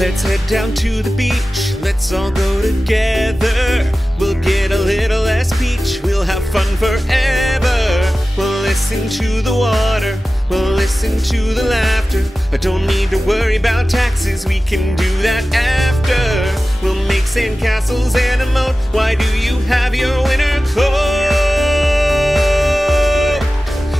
Let's head down to the beach. Let's all go together. We'll get a little less beach. We'll have fun forever. We'll listen to the water. We'll listen to the laughter. I don't need to worry about taxes. We can do that after. We'll make sandcastles and a moat. Why do you have your winter coat?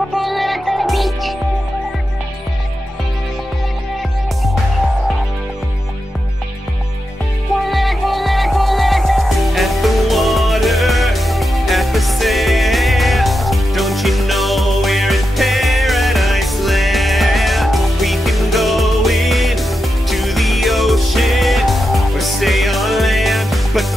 At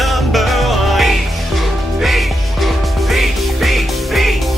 number one. Beach, beach, beach, beach, beach.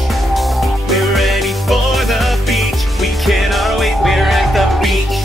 We're ready for the beach. We cannot wait. We're at the beach.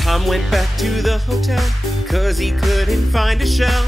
Tom went back to the hotel cause he couldn't find a shell.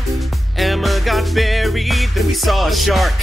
Emma got buried, then we saw a shark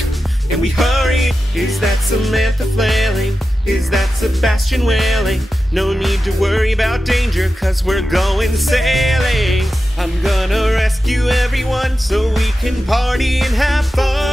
and we hurried. Is that Samantha flailing? Is that Sebastian wailing? No need to worry about danger cause we're going sailing. I'm gonna rescue everyone so we can party and have fun.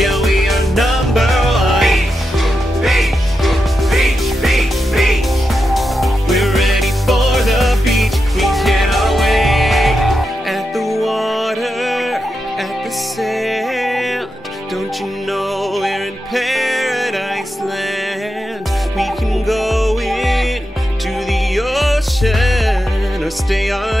Don't you know we're in paradise land? We can go in to the ocean or stay on